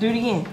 Do it again.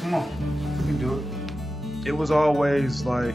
Come on, you can do it. It was always like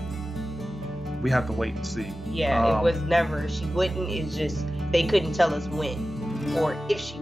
we have to wait and see. Yeah, Um, it was never. She wouldn't. It's just they couldn't tell us when or if she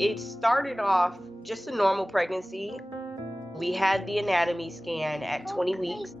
It started off just a normal pregnancy. We had the anatomy scan at 20 weeks.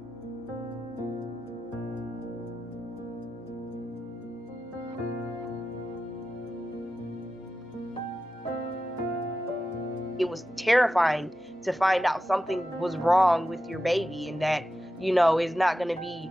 It was terrifying to find out something was wrong with your baby and that, you know, is not going to be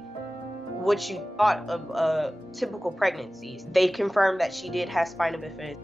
what you thought of a typical pregnancy. They confirmed that she did have spina bifida.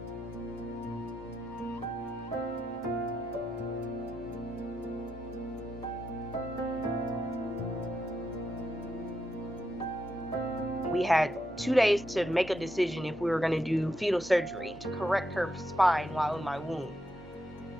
We had two days to make a decision if we were going to do fetal surgery to correct her spine while in my womb.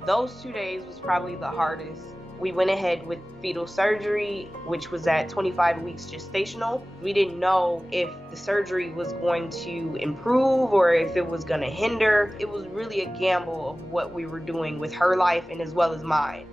Those two days was probably the hardest. We went ahead with fetal surgery, which was at 25 weeks gestational. We didn't know if the surgery was going to improve or if it was going to hinder. It was really a gamble of what we were doing with her life and as well as mine.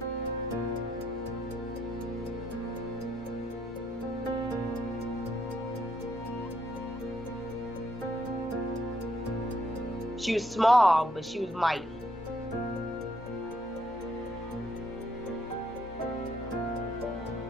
She was small, but she was mighty.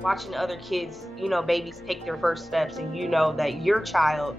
Watching other kids, you know, babies take their first steps, and you know that your child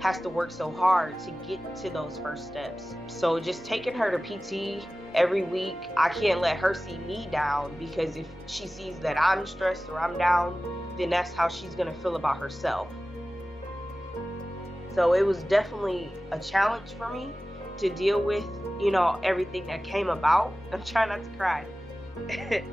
has to work so hard to get to those first steps. So just taking her to PT every week, I can't let her see me down because if she sees that I'm stressed or I'm down, then that's how she's gonna feel about herself. So it was definitely a challenge for me to deal with, you know, everything that came about. I'm trying not to cry.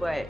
but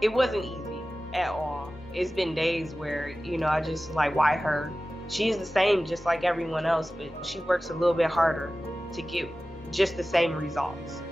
it wasn't easy at all. It's been days where, you know, I just like, why her? She's the same just like everyone else, but she works a little bit harder to get just the same results.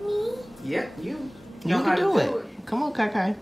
Me? Yeah, you. You know how can to do it. Come on, Kai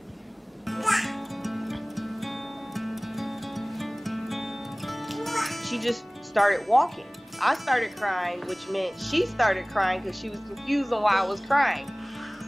She just started walking. I started crying, which meant she started crying because she was confused on why I was crying.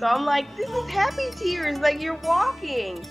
So I'm like, this is happy tears, like you're walking.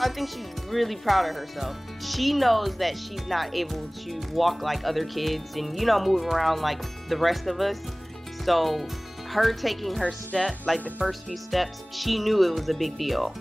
I think she's really proud of herself. She knows that she's not able to walk like other kids and, you know, move around like the rest of us. So, her taking her step, like the first few steps, she knew it was a big deal.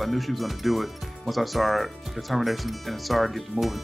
I knew she was going to do it once I saw her determination and saw her get moving.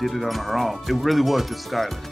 Did it on her own. It really was just Skylar.